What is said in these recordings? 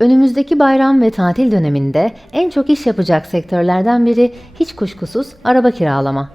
Önümüzdeki bayram ve tatil döneminde en çok iş yapacak sektörlerden biri hiç kuşkusuz araba kiralama.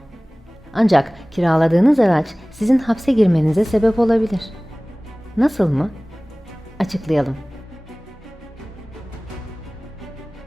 Ancak kiraladığınız araç sizin hapse girmenize sebep olabilir. Nasıl mı? Açıklayalım.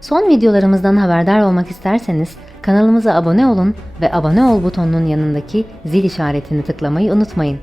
Son videolarımızdan haberdar olmak isterseniz kanalımıza abone olun ve abone ol butonunun yanındaki zil işaretini tıklamayı unutmayın.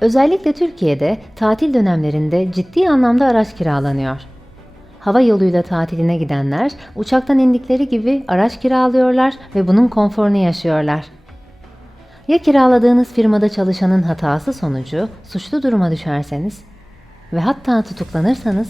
Özellikle Türkiye'de tatil dönemlerinde ciddi anlamda araç kiralanıyor. Hava yoluyla tatiline gidenler uçaktan indikleri gibi araç kiralıyorlar ve bunun konforunu yaşıyorlar. Ya kiraladığınız firmada çalışanın hatası sonucu suçlu duruma düşerseniz ve hatta tutuklanırsanız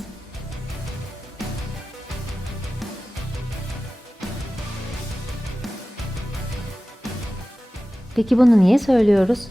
Peki bunu niye söylüyoruz?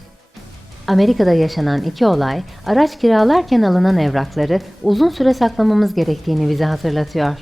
Amerika'da yaşanan iki olay, araç kiralarken alınan evrakları uzun süre saklamamız gerektiğini bize hatırlatıyor.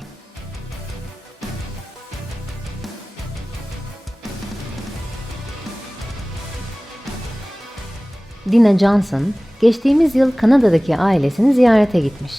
Dina Johnson, geçtiğimiz yıl Kanada'daki ailesini ziyarete gitmiş.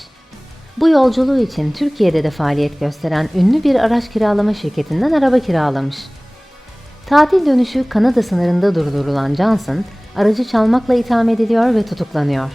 Bu yolculuğu için Türkiye'de de faaliyet gösteren ünlü bir araç kiralama şirketinden araba kiralamış. Tatil dönüşü Kanada sınırında durdurulan Johnson, aracı çalmakla itham ediliyor ve tutuklanıyor.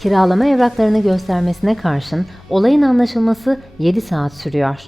Kiralama evraklarını göstermesine karşın olayın anlaşılması 7 saat sürüyor.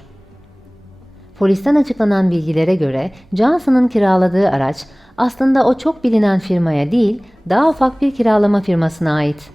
Polisten açıklanan bilgilere göre Johnson'ın kiraladığı araç aslında o çok bilinen firmaya değil, daha ufak bir kiralama firmasına ait.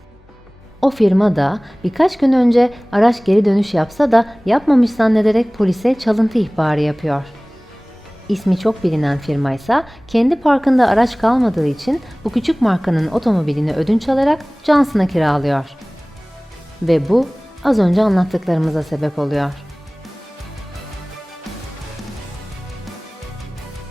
O firma da birkaç gün önce araç geri dönüş yapsa da yapmamış zannederek polise çalıntı ihbarı yapıyor. İsmi çok bilinen firma ise kendi parkında araç kalmadığı için bu küçük markanın otomobilini ödünç alarak Johnson'a kiralıyor. Ve bu az önce anlattıklarımıza sebep oluyor.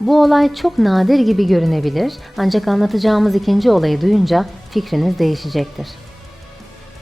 Bu olay çok nadir gibi görünebilir ancak anlatacağımız ikinci olayı duyunca fikriniz değişecektir.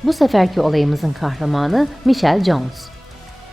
Bu seferki olayımızın kahramanı Michelle Jones.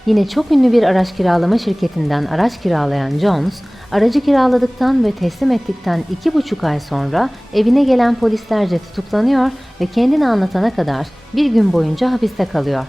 Yine çok ünlü bir araç kiralama şirketinden araç kiralayan Jones, aracı kiraladıktan ve teslim ettikten iki buçuk ay sonra evine gelen polislerce tutuklanıyor ve kendini anlatana kadar bir gün boyunca hapiste kalıyor.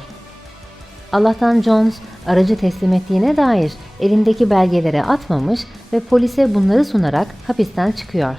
Allah'tan Jones aracı teslim ettiğine dair elindeki belgelere atmamış ve polise bunları sunarak hapisten çıkıyor.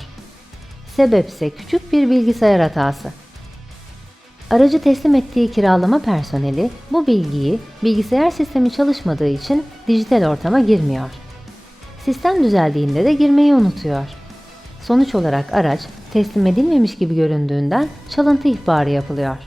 Sebepse küçük bir bilgisayar hatası. Aracı teslim ettiği kiralama personeli bu bilgiyi bilgisayar sistemi çalışmadığı için dijital ortama girmiyor. Sistem düzeldiğinde de girmeyi unutuyor. Sonuç olarak araç teslim edilmemiş gibi göründüğünden çalıntı ihbarı yapılıyor.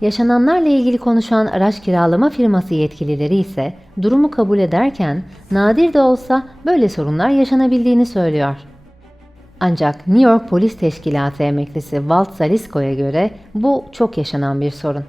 Yaşananlarla ilgili konuşan araç kiralama firması yetkilileri ise durumu kabul ederken nadir de olsa böyle sorunlar yaşanabildiğini söylüyor. Ancak New York Polis Teşkilatı emeklisi Walt Zalisko'ya göre bu çok yaşanan bir sorun.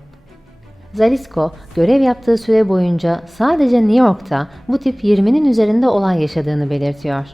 Zalisko, görev yaptığı süre boyunca sadece New York'ta bu tip 20'nin üzerinde olay yaşadığını belirtiyor.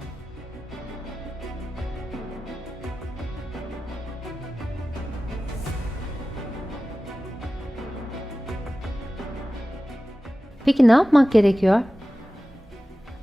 Peki ne yapmak gerekiyor?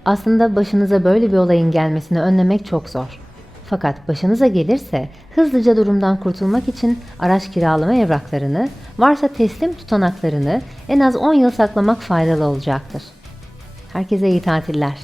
Aslında başınıza böyle bir olayın gelmesini önlemek çok zor. Fakat başınıza gelirse hızlıca durumdan kurtulmak için araç kiralama evraklarını, varsa teslim tutanaklarını en az 10 yıl saklamak faydalı olacaktır. Herkese iyi tatiller.